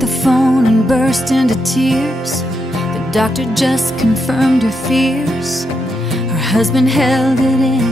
the phone and burst into tears. The doctor just confirmed her fears. Her husband held it in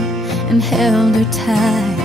and held her tight.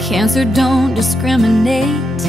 Cancer don't discriminate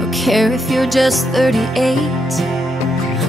or care if you're just 38.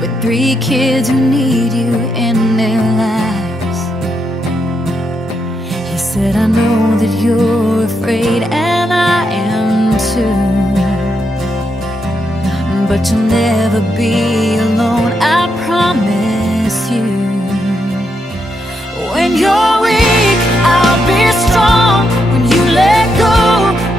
With three kids who need you in their lives. He said, I know that you're afraid, too. But you'll never be alone, I promise you. When you're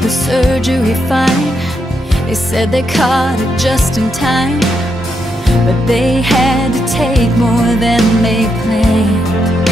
the surgery fine. They said they caught it just in time. But they had to take more than they planned.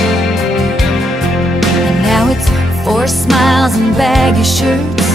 And now it's four smiles and baggy shirts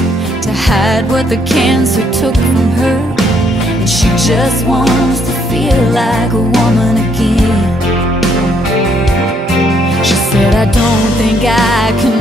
to hide what the cancer took from her. And she just wants to feel like a woman again. She said, I don't think I can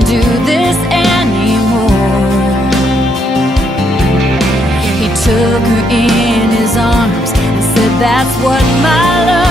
took her in his arms and said, That's what my love.